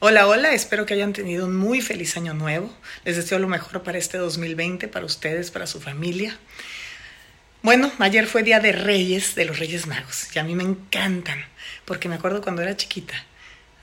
Hola, hola, espero que hayan tenido un muy feliz año nuevo. Les deseo lo mejor para este 2020, para ustedes, para su familia. Bueno, ayer fue Día de Reyes, de los Reyes Magos, y a mí me encantan, porque me acuerdo cuando era chiquita,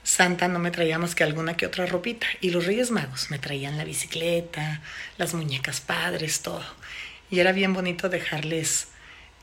Santa no me traía más que alguna que otra ropita, y los Reyes Magos me traían la bicicleta, las muñecas padres, todo. Y era bien bonito dejarles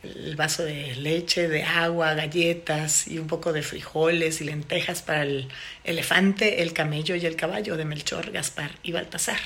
el vaso de leche, de agua, galletas y un poco de frijoles y lentejas para el elefante, el camello y el caballo de Melchor, Gaspar y Baltasar.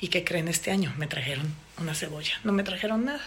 ¿Y qué creen este año? Me trajeron una cebolla, no me trajeron nada.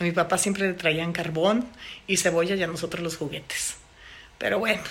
A mi papá siempre le traían carbón y cebolla y a nosotros los juguetes. Pero bueno,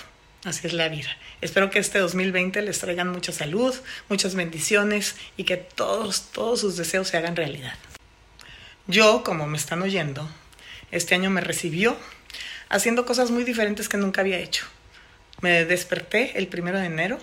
así es la vida. Espero que este 2020 les traigan mucha salud, muchas bendiciones y que todos, todos sus deseos se hagan realidad. Yo, como me están oyendo, este año me recibió haciendo cosas muy diferentes que nunca había hecho. Me desperté el primero de enero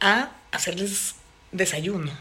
a hacerles desayuno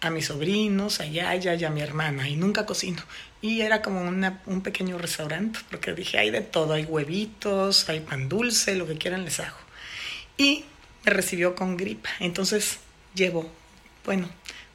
a mis sobrinos, a Yaya y a mi hermana, y nunca cocino. Y era como un pequeño restaurante, porque dije, hay de todo, hay huevitos, hay pan dulce, lo que quieran les hago. Y me recibió con gripa. Entonces llevo, bueno,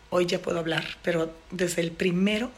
hoy ya puedo hablar, pero desde el primero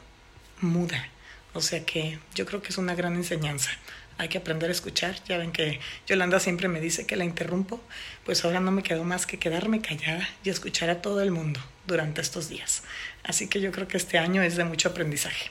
muda. O sea que yo creo que es una gran enseñanza. Hay que aprender a escuchar. Ya ven que Yolanda siempre me dice que la interrumpo. Pues ahora no me quedó más que quedarme callada y escuchar a todo el mundo durante estos días. Así que yo creo que este año es de mucho aprendizaje.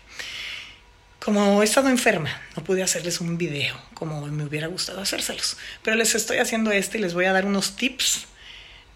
Como he estado enferma, no pude hacerles un video como me hubiera gustado hacérselos. Pero les estoy haciendo este y les voy a dar unos tips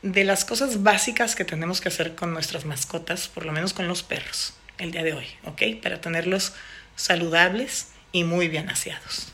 de las cosas básicas que tenemos que hacer con nuestras mascotas, por lo menos con los perros, el día de hoy, ¿ok? Para tenerlos saludables y muy bien aseados.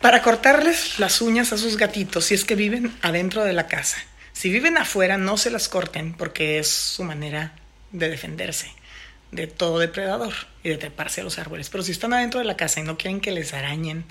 Para cortarles las uñas a sus gatitos si es que viven adentro de la casa. Si viven afuera, no se las corten porque es su manera de defenderse de todo depredador y de treparse a los árboles. Pero si están adentro de la casa y no quieren que les arañen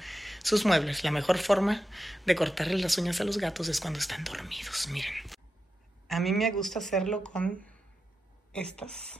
sus muebles, la mejor forma de cortarles las uñas a los gatos es cuando están dormidos. Miren. A mí me gusta hacerlo con estas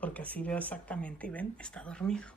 porque así veo exactamente y ven, está dormido.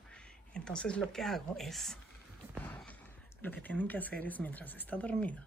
Entonces lo que hago es, lo que tienen que hacer es mientras está dormido,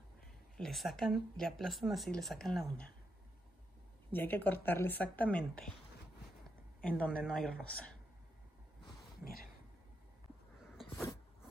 le sacan, le aplastan así, le sacan la uña. Y hay que cortarle exactamente en donde no hay rosa. Miren.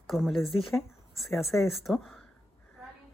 Como les dije, se hace esto,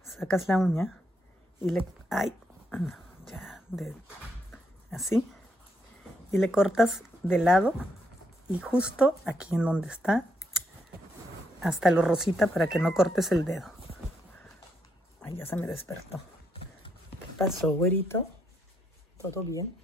sacas la uña y le, ay, ya, de, así, y le cortas de lado y justo aquí en donde está, hasta lo rosita para que no cortes el dedo. Ay, ya se me despertó. ¿Qué pasó, güerito? ¿Todo bien?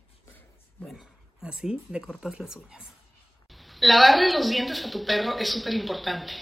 Bueno, así le cortas las uñas. Lavarle los dientes a tu perro es súper importante,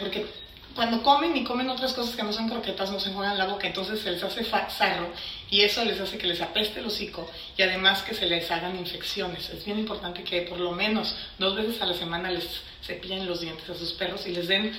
porque cuando comen y comen otras cosas que no son croquetas, no se juegan la boca, entonces se les hace sarro y eso les hace que les apeste el hocico y además que se les hagan infecciones. Es bien importante que por lo menos dos veces a la semana les cepillen los dientes a sus perros y les den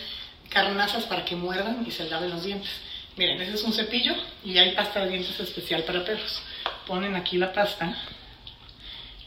carnazas para que muerdan y se laven los dientes. Miren, ese es un cepillo y hay pasta de dientes especial para perros. Ponen aquí la pasta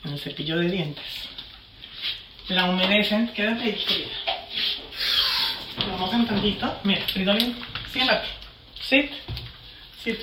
en el cepillo de dientes. La humedecen, quédate ahí, lo mojan tantito. Mira, Fridolin, siéntate. Sit. Sit,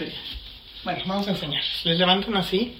Bueno, vamos a enseñar. Les levantan así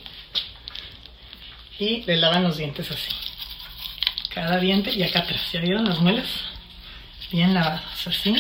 y les lavan los dientes así. Cada diente y acá atrás. ¿Ya vieron las muelas? Bien lavadas, así.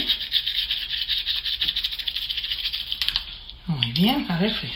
Muy bien. A ver, Frida.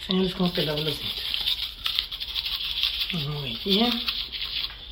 Enseñales cómo te lavo los dientes. Muy bien.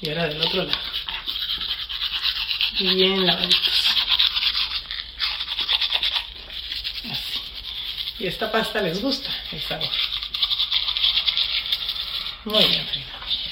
Y ahora del otro lado. Bien lavaditos. Y esta pasta les gusta el sabor. Muy bien,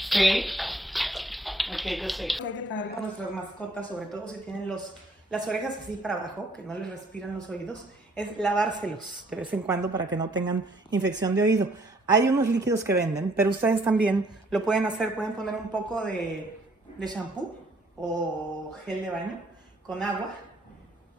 Frida. Ok. Ok, yo sé. Hay que tener con nuestras mascotas, sobre todo si tienen los, las orejas así para abajo, que no les respiran los oídos, es lavárselos de vez en cuando para que no tengan infección de oído. Hay unos líquidos que venden, pero ustedes también lo pueden hacer. Pueden poner un poco de, de shampoo o gel de baño con agua.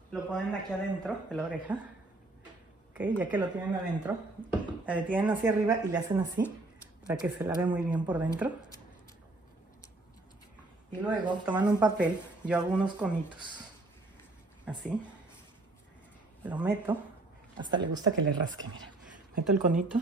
Lo ponen aquí adentro de la oreja ya que lo tienen adentro, la detienen hacia arriba y le hacen así para que se lave muy bien por dentro. Y luego, tomando un papel, yo hago unos conitos, así. Lo meto, hasta le gusta que le rasque, mira. Meto el conito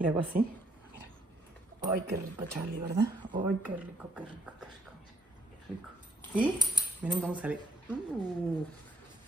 Le hago así. Mira. Ay, qué rico, Charlie, ¿verdad? Ay, qué rico, qué rico, qué rico. Qué rico. Y miren cómo sale. Uh.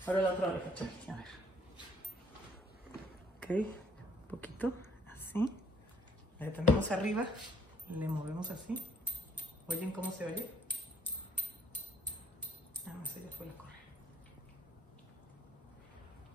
Ahora la otra oreja, Charlie. A ver. Un poquito, así. Le tenemos arriba, le movemos así. ¿Oyen cómo se oye? Ah, no, ya fue la correa.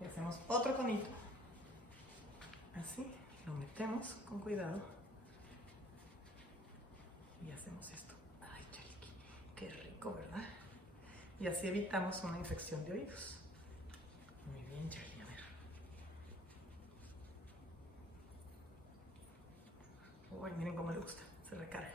Y hacemos otro conito. Así, lo metemos con cuidado. Y hacemos esto. Ay, Charlie, qué rico, ¿verdad? Y así evitamos una infección de oídos. Muy bien, Charlie, a ver. Uy, miren cómo le gusta, se recarga.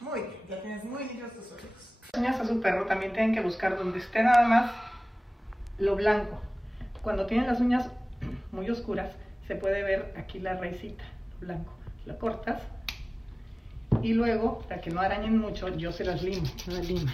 Muy bien, ya tienes muy limpios tus oídos. Uñas a su perro también tienen que buscar donde esté nada más lo blanco. Cuando tienen las uñas muy oscuras, se puede ver aquí la raicita, blanco. La cortas y luego, para que no arañen mucho, yo se las limo, la lima.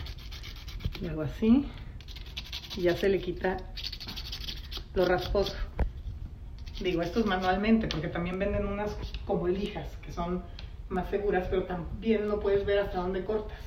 Hago así y ya se le quita lo rasposo. Digo, esto es manualmente, porque también venden unas como lijas, que son más seguras, pero también no puedes ver hasta dónde cortas.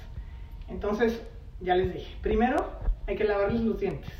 Entonces, ya les dije, primero hay que lavarles los dientes,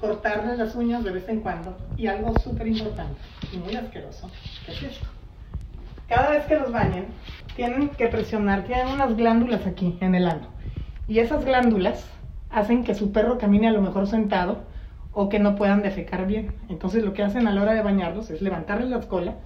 cortarles las uñas de vez en cuando, y algo súper importante y muy asqueroso, ¿qué es esto? Cada vez que los bañen, tienen que presionar, tienen unas glándulas aquí en el ano, y esas glándulas hacen que su perro camine a lo mejor sentado o que no puedan defecar bien. Entonces lo que hacen a la hora de bañarlos es levantarles la cola,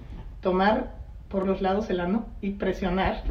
tomar por los lados el ano y presionar.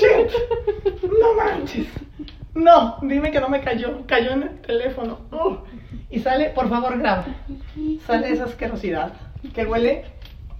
¡Shit! ¡No manches! No, dime que no me cayó, cayó en el teléfono. Uh. Y sale, por favor, graba. Sale esa asquerosidad que huele.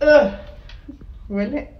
Uh. huele.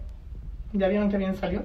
¿Ya vieron que bien salió?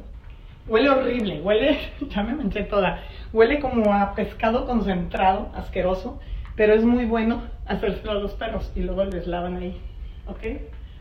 Huele horrible, huele. Ya me manché toda. Huele como a pescado concentrado, asqueroso, pero es muy bueno hacérselo a los perros y luego les lavan ahí. ¿Ok?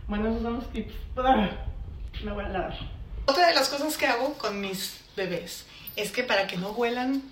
Bueno, esos son los tips. Uh. Me voy a lavar. Otra de las cosas que hago con mis bebés es que para que no huelan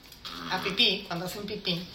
a pipí, cuando hacen pipí,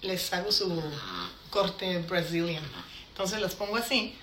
les hago su corte Brazilian. Entonces las pongo así,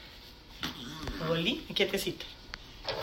Oli, quietecita.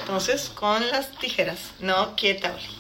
Entonces con las tijeras, no quieta Oli.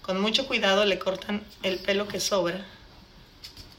Con mucho cuidado le cortan el pelo que sobra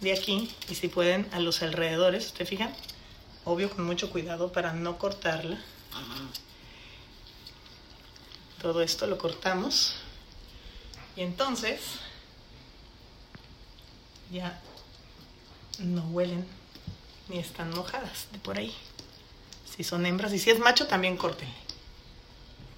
de aquí y si pueden a los alrededores, ¿te fijan? Obvio con mucho cuidado para no cortarla. Todo esto lo cortamos. Y entonces ya no huelen ni están mojadas de por ahí. Si son hembras y si es macho también córtenle.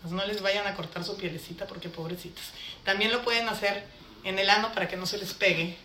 Pues no les vayan a cortar su pielecita porque pobrecitas. También lo pueden hacer en el ano para que no se les pegue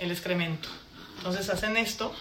el excremento. Entonces hacen esto,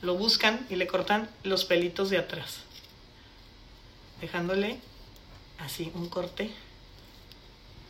lo buscan y le cortan los pelitos de atrás. Dejándole así un corte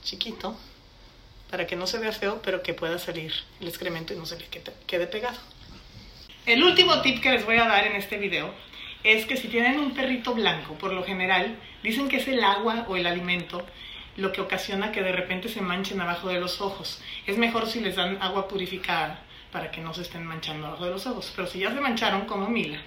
chiquito para que no se vea feo, pero que pueda salir el excremento y no se le quede pegado. El último tip que les voy a dar en este video es que si tienen un perrito blanco, por lo general, dicen que es el agua o el alimento lo que ocasiona que de repente se manchen abajo de los ojos. Es mejor si les dan agua purificada para que no se estén manchando abajo de los ojos. Pero si ya se mancharon como Mila,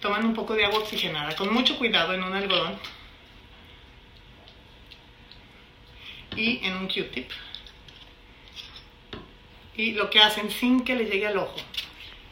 toman un poco de agua oxigenada, con mucho cuidado en un algodón y en un Q-tip. Y lo que hacen sin que le llegue al ojo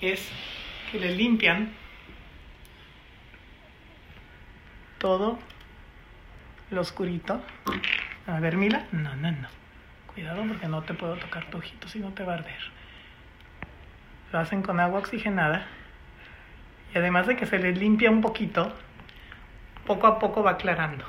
es que le limpian todo lo oscurito. A ver, Mila. No, no, no. Cuidado porque no te puedo tocar tu ojito si no te va a arder. Lo hacen con agua oxigenada. Y además de que se le limpia un poquito, poco a poco va aclarando.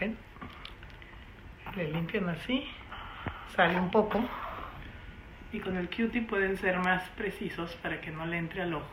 ¿Ven? Le limpian así, sale un poco. Y con el Q-tip pueden ser más precisos para que no le entre al ojo.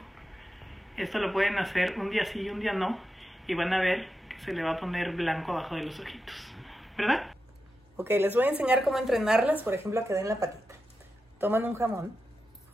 Esto lo pueden hacer un día sí y un día no. Y van a ver se le va a poner blanco abajo de los ojitos. ¿Verdad? Ok, les voy a enseñar cómo entrenarlas, por ejemplo, a que den la patita. Toman un jamón,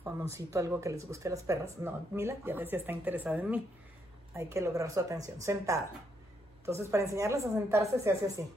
jamoncito, algo que les guste a las perras. No, Mila, ya ya está interesada en mí. Hay que lograr su atención. Sentada. Entonces, para enseñarles a sentarse, se hace así.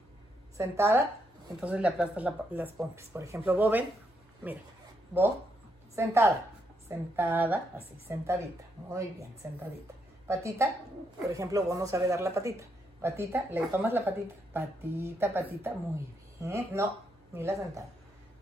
Sentada, entonces le aplastas las pompis. Por ejemplo, Boben, mira, Bo, sentada, sentada, así, sentadita. Muy bien, sentadita. Patita, por ejemplo, vos no sabe dar la patita. Patita, le tomas la patita. Patita, patita, muy bien. No, Mila sentada.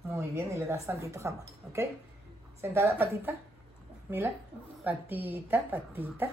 Muy bien, y le das tantito jamón, ¿ok? Sentada, patita. Mila, patita, patita.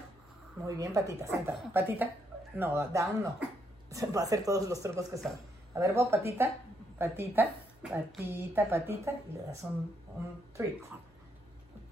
Muy bien, patita, sentada. Patita, no, down no. Va a hacer todos los trucos que sabe. A ver, vos, patita, patita, patita, patita, y le das un, un trick.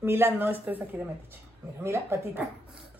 Mila, no estés aquí de metiche. Mira, Mila, patita.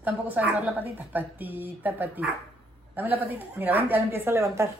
tampoco sabes dar la patita. Patita, patita. Dame la patita. Mira, ven, ya empieza a levantar.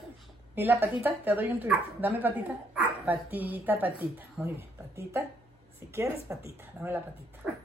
Mila, patita, te doy un trick. Dame patita. Patita, patita. Muy bien, patita. Si quieres, patita. Dame la patita.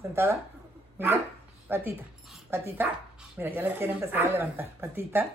Sentada. Mira, patita. Patita. Mira, ya le quiere empezar a levantar. Patita.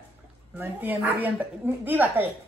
No entiende bien. Diva, cállate.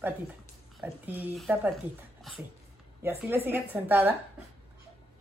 Patita. Patita, patita. Así. Y así le sigue sentada.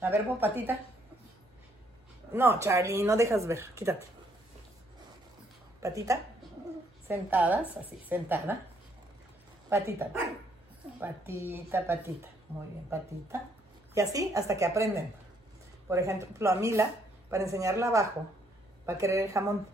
A ver, patita. No, Charlie, no dejas ver. Quítate. Patita. Sentadas, así, sentada. Patita. Patita, patita. Muy bien, patita. Y así hasta que aprenden. Por ejemplo, a Mila, para enseñarla abajo, va a querer el jamón.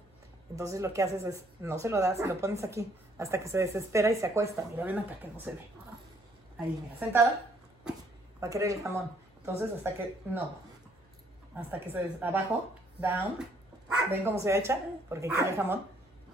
Entonces lo que haces es, no se lo das, lo pones aquí, hasta que se desespera y se acuesta. Mira, ven acá que no se ve. Ahí, mira, sentada. Va a querer el jamón. Entonces hasta que, no. Hasta que se, abajo, down. ¿Ven cómo se echa? Porque quiere el jamón.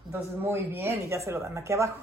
Entonces muy bien, y ya se lo dan aquí abajo.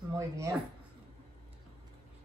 Muy bien.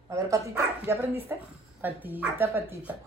A ver, patita, ¿ya aprendiste? Patita, patita.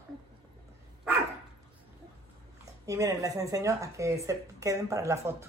Y miren, les enseño a que se queden para la foto.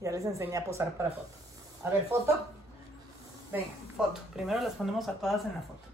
Ya les enseñé a posar para foto. A ver, foto. Ven, foto. Primero las ponemos a todas en la foto.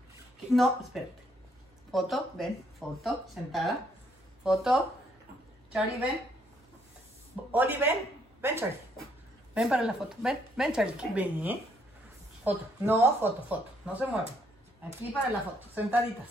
No, espérate. Foto, ven, foto, sentada. Foto. Charlie, ven. Oli, ven. Ven, Charlie. Ven para la foto. Ven, ven, Charlie. Ven. Foto. No, foto, foto. No se muevan. Aquí para la foto. Sentaditas.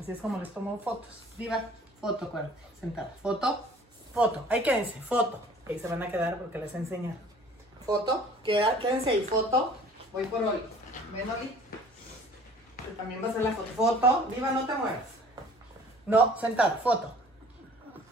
Así es como les tomo fotos. Viva. Foto, acuérdate. Sentada. Foto. Foto. Ahí quédense. Foto. Ahí se van a quedar porque les enseño. Foto. Quédense ahí. Foto. Voy por Oli. Ven, Oli. Que también va a ser la foto. Foto. Viva, no te muevas. No, sentada. Foto.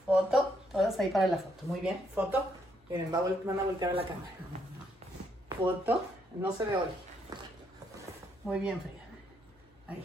Foto. Todas ahí para la foto. Muy bien. Foto. Miren, a van a voltear a la cámara. Foto. No se ve Oli. Muy bien, Frida. Ahí.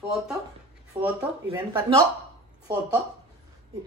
Foto. Foto. Y ven para... ¡No! Foto. Y...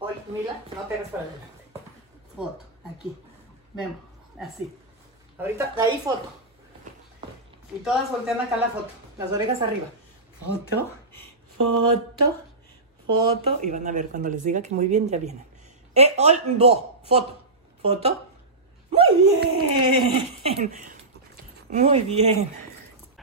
Oli, Mila, no te hagas para adelante. Foto. Aquí. Vemos. Así. Ahorita, de ahí foto. Y todas voltean acá la foto. Las orejas arriba. Foto. Foto. Foto. Y van a ver cuando les diga que muy bien, ya vienen. E, ol, bo. Foto. Foto. Muy bien. Muy bien.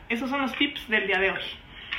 Esos son los tips del día de hoy.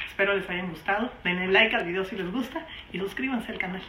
Espero les hayan gustado. Denle like al video si les gusta y suscríbanse al canal.